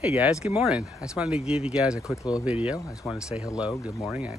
Hey guys, good morning. I just wanted to give you guys a quick little video. I just wanted to say hello, good morning. and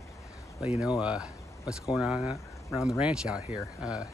let you know uh, what's going on around the ranch out here. Uh,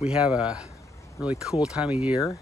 we have a really cool time of year.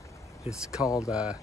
It's called, uh,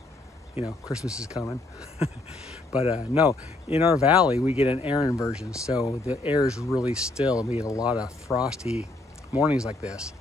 you know, Christmas is coming. but uh, no, in our valley we get an air inversion, so the air is really still. We get a lot of frosty mornings like this.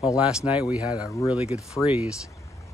Well, last night we had a really good freeze,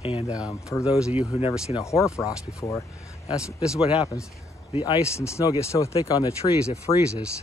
and um, for those of you who've never seen a hoarfrost before, that's, this is what happens. The ice and snow gets so thick on the trees, it freezes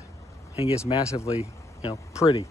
and gets massively, you know, pretty.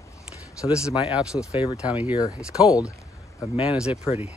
So this is my absolute favorite time of year. It's cold, but man, is it pretty.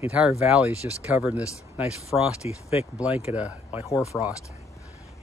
The entire valley is just covered in this nice frosty, thick blanket of like hoarfrost.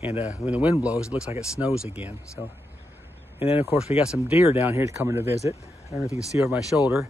And uh, when the wind blows, it looks like it snows again. So, and then of course we got some deer down here coming to visit. I don't know if you can see over my shoulder.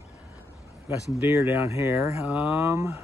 Got some deer down here. Um,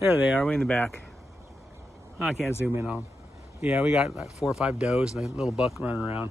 there they are, way in the back. I can't zoom in on. Yeah, we got like four or five does and a little buck running around.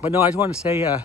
But no, I just wanted to say, uh,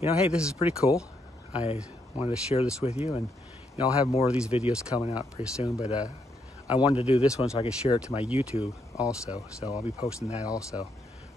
you know, hey, this is pretty cool. I wanted to share this with you, and you know, I'll have more of these videos coming out pretty soon. But uh, I wanted to do this one so I could share it to my YouTube also. So I'll be posting that also.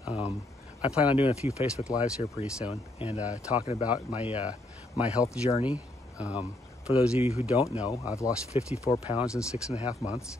Um, I plan on doing a few Facebook lives here pretty soon and uh, talking about my uh, my health journey. Um, for those of you who don't know, I've lost 54 pounds in six and a half months.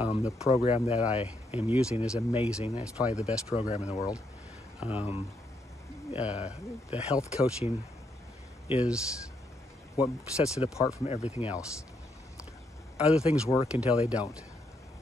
Um, the program that I am using is amazing. It's probably the best program in the world. Um, uh, the health coaching is what sets it apart from everything else. Other things work until they don't.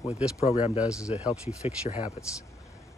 What this program does is it helps you fix your habits,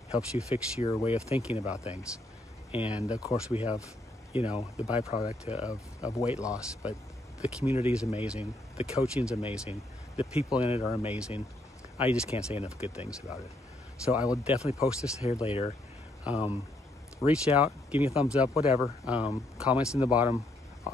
helps you fix your way of thinking about things. And of course, we have, you know, the byproduct of, of weight loss, but the community is amazing, the coaching is amazing, the people in it are amazing I just can't say enough good things about it. So I will definitely post this here later. Um, reach out, give me a thumbs up, whatever. Um, comments in the bottom,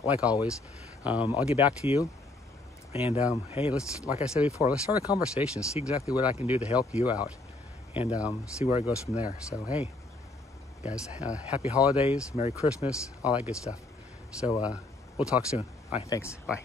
like always. Um, I'll get back to you. And um, hey, let's, like I said before, let's start a conversation, see exactly what I can do to help you out, and um, see where it goes from there. So hey, guys, uh, happy holidays, Merry Christmas, all that good stuff. So uh, we'll talk soon. All right, thanks. Bye.